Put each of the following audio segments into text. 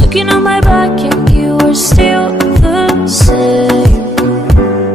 Looking on my back and you were still the same.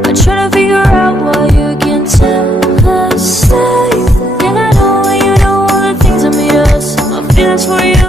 I try to figure out why you can't tell the same. And I know you know all the things I'm yours. My feelings for you.